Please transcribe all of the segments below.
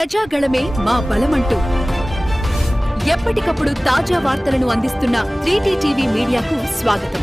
ప్రజాగళమే మా బలమంటూ. ఎప్పటికప్పుడు తాజా వార్తలను అందిస్తున్న త్రీటీ టీవీ మీడియాకు స్వాగతం.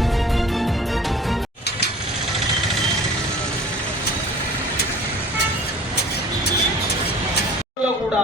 లో కూడా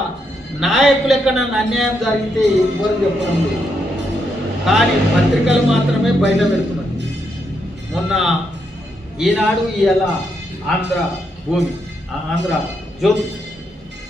నాయకులు ఎక్కడన్నా అన్యాయం జరిగితే ఎవరు చెప్పడం లేదు. కానీ పత్రికలు మాత్రమే బయట పెడుతున్నారు. మొన్న ఈనాడు ఇలా ఆంధ్ర భూమి ఆంధ్ర జ్యోతి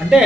అంటే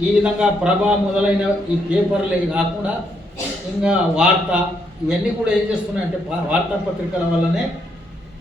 ఈ విధంగా ప్రభ మొదలైన ఈ పేపర్లే కాకుండా ఇంకా వార్త ఇవన్నీ కూడా ఏం చేస్తున్నాయంటే వార్తాపత్రికల వల్లనే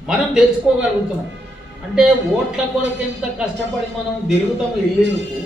మనం తెలుసుకోగలుగుతున్నాం. అంటే ఓట్ల కొరకు ఎంత కష్టపడి మనం తిరుగుతాం ఇల్లుకు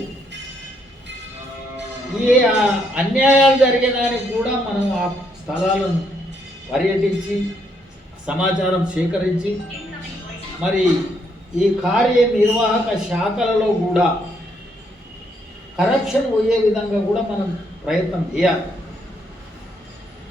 ఈ అన్యాయాలు జరిగేదానికి కూడా మనం ఆ స్థలాలను పర్యటించి సమాచారం సేకరించి మరి ఈ కార్యనిర్వాహక శాఖలలో కూడా కరప్షన్ పోయే విధంగా కూడా మనం ప్రయత్నం చేయాలి.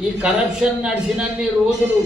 ఈ కరప్షన్ నడిచినన్ని రోజులు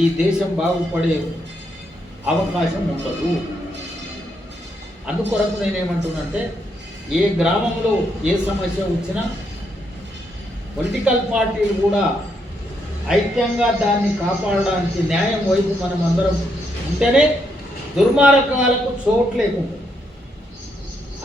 ఈ దేశం బాగుపడే అవకాశం ఉండదు. అందుకొరకు నేనేమంటున్నంటే ఏ గ్రామంలో ఏ సమస్య వచ్చినా పొలిటికల్ పార్టీలు కూడా ఐక్యంగా దాన్ని కాపాడడానికి న్యాయం వైపు మనం అందరం ఉంటేనే దుర్మార్గాలకు చోటు లేకుండా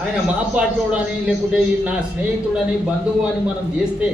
ఆయన మా పార్టీని లేకుంటే నా స్నేహితుడని బంధువు అని మనం చేస్తే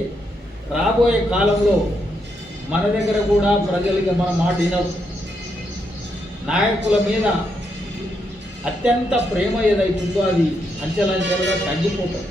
రాబోయే కాలంలో మన దగ్గర కూడా ప్రజలకి మన మాట వినరు. నాయకుల మీద అత్యంత ప్రేమ ఏదైతుందో అది అంచెలంచెలుగా తగ్గిపోతుంది.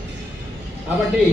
కాబట్టి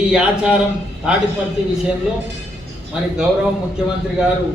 ఈ ఆచారం తాటిపర్తి విషయంలో మరి గౌరవ ముఖ్యమంత్రి గారు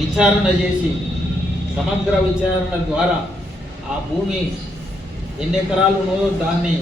విచారణ చేసి సమగ్ర విచారణ ద్వారా ఆ భూమి ఎన్ని ఎకరాలు ఉన్నదో దాన్ని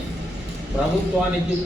ప్రభుత్వానికి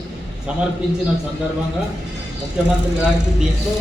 సమర్పించిన సందర్భంగా ముఖ్యమంత్రి గారికి దీంట్లో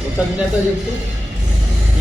కృతజ్ఞత చెప్తూ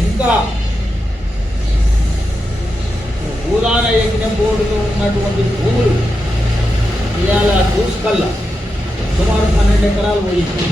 ఇంకా భూదాన యజ్ఞం బోర్డులో ఉన్నటువంటి భూములు ఇవాళ దూసుకల్లా సుమారు పన్నెండు ఎకరాలు పోయింది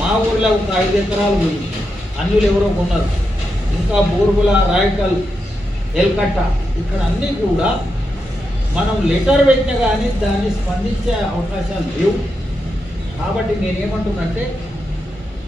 మా ఊర్లో ఒక ఐదు ఎకరాలు పోయింది అన్యులు ఎవరో కొన్నారు. ఇంకా బూరుగుల రాయకల్ ఎల్కట్ట. ఇక్కడ అన్నీ కూడా మనం లెటర్ పెట్టిన కానీ దాన్ని స్పందించే అవకాశాలు లేవు. కాబట్టి నేనేమంటున్నంటే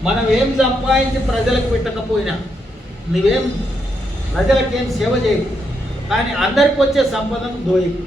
మనం ఏం సంపాదించి ప్రజలకు పెట్టకపోయినా నువ్వేం ప్రజలకేం సేవ చేయకు కానీ అందరికి వచ్చే సంపదను దోయకు.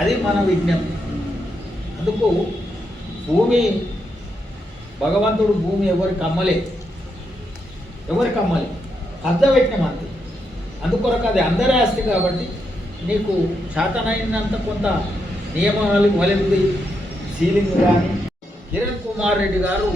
అది మన విజ్ఞప్తి. అందుకు భూమి భగవంతుడు భూమి ఎవరికి అమ్మలే? ఎవరికి అమ్మలే? కబ్జ పెట్టినాం అంతే అందుకొరకు అది అందరి ఆస్తి కాబట్టి నీకు శాతనైనంత కొంత నియమాలు వలింది. సీలింగ్ కానీ కిరణ్ కుమార్ రెడ్డి గారు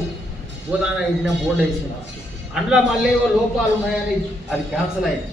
గోదాన యజ్ఞ బోర్డు వేసిన అందులో మళ్ళీ ఏవో లోపాలు ఉన్నాయని అది క్యాన్సిల్ అయింది.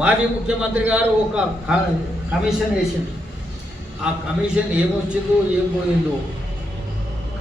మాజీ ముఖ్యమంత్రి గారు ఒక కమిషన్ వేసింది. ఆ కమిషన్ ఏమొచ్చిందో ఏం పోయిందో.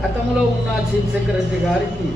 గతంలో ఉన్న చీఫ్ సెక్రటరీ గారికి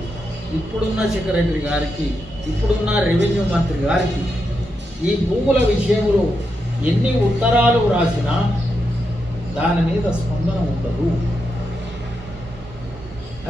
ఇప్పుడున్న సెక్రటరీ గారికి ఇప్పుడున్న రెవెన్యూ మంత్రి గారికి ఈ భూముల విషయంలో ఎన్ని ఉత్తరాలు వ్రాసినా దాని మీద స్పందన ఉండదు.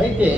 అయితే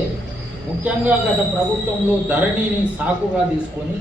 ముఖ్యంగా గత ప్రభుత్వంలో ధరణిని సాకుగా తీసుకొని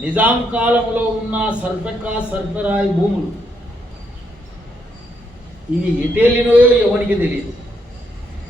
నిజాం కాలంలో ఉన్న సర్పెక్క సర్పరాయి భూములు ఇవి ఎటేలినయో ఎవరికి తెలియదు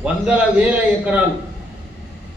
వందల వేల ఎకరాలు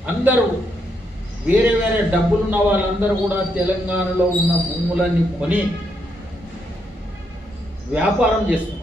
అందరూ వేరే వేరే డబ్బులున్న వాళ్ళందరూ కూడా తెలంగాణలో ఉన్న భూములన్నీ కొని వ్యాపారం చేస్తున్నారు.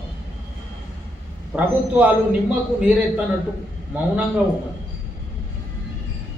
ప్రభుత్వాలు నిమ్మకు నీరెత్తనట్టు మౌనంగా ఉన్నారు.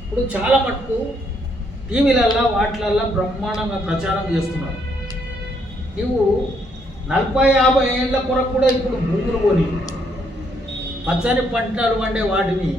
ఇప్పుడు చాలా మటుకు టీవీలల్లో వాటిలల్లో బ్రహ్మాండంగా ప్రచారం చేస్తున్నారు. నువ్వు నలభై యాభై ఏళ్ళ కొరకు కూడా ఇప్పుడు భూములు కొని పచ్చని పంటలు వండే వాటిని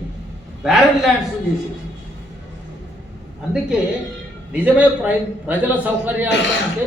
బ్యారల్ ల్యాండ్స్ చేసి అందుకే నిజమే ప్ర ప్రజల సౌకర్యాలు అంటే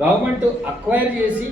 గవర్నమెంట్ అక్వైర్ చేసి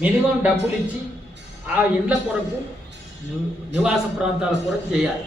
మినిమం డబ్బులు ఇచ్చి ఆ ఇండ్ల కొరకు నివాస ప్రాంతాల కొరకు చేయాలి.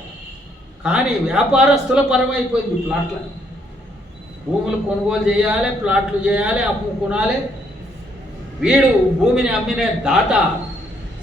కానీ వ్యాపారస్తుల పరమైపోయింది ప్లాట్ల. భూములు కొనుగోలు చేయాలి ప్లాట్లు చేయాలి కొనాలి. వీడు భూమిని అమ్మిన దాత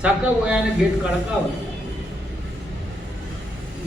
చక్కగా పోయాని గేట్ కడ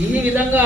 ఈ విధంగా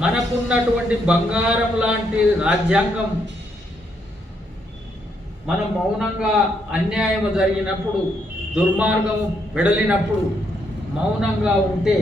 మనకున్నటువంటి బంగారం లాంటి రాజ్యాంగం మనం మౌనంగా అన్యాయం జరిగినప్పుడు దుర్మార్గం వెడలినప్పుడు మౌనంగా ఉంటే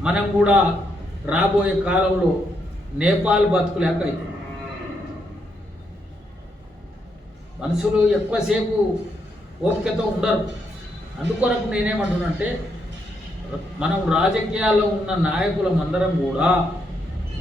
మనం కూడా రాబోయే కాలంలో నేపాల్ బతుకులేక అవుతుంది మనుషులు ఎక్కువసేపు ఓపికతో ఉండరు. అందుకొరకు నేనేమంటున్నంటే మనం రాజకీయాల్లో ఉన్న నాయకులం అందరం కూడా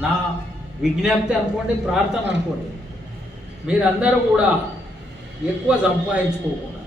నా విజ్ఞప్తి అనుకోండి ప్రార్థన అనుకోండి మీరందరూ కూడా ఎక్కువ సంపాదించుకోకుండా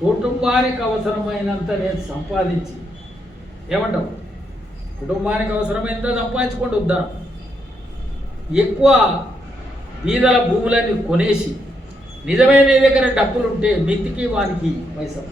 కుటుంబానికి అవసరమైనంత నేను సంపాదించి ఏమంటావు? కుటుంబానికి అవసరమైనంత సంపాదించుకోండి ఉద్దాం ఎక్కువ బీదల భూములన్నీ కొనేసి నిజమైన దగ్గర డబ్బులు ఉంటే మితికి వానికి పైసలు.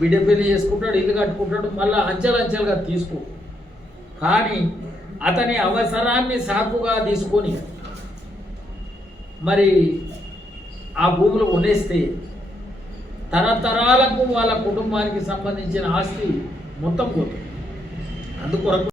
బిడ్డ పెళ్ళి చేసుకుంటాడు ఇల్లు కట్టుకుంటాడు మళ్ళీ అంచెలు అంచెలుగా తీసుకో. కానీ అతని అవసరాన్ని సాకుగా తీసుకొని మరి ఆ భూములు కొనేస్తే తరతరాలకు వాళ్ళ కుటుంబానికి సంబంధించిన ఆస్తి మొత్తం పోతుంది. అందుకొరకు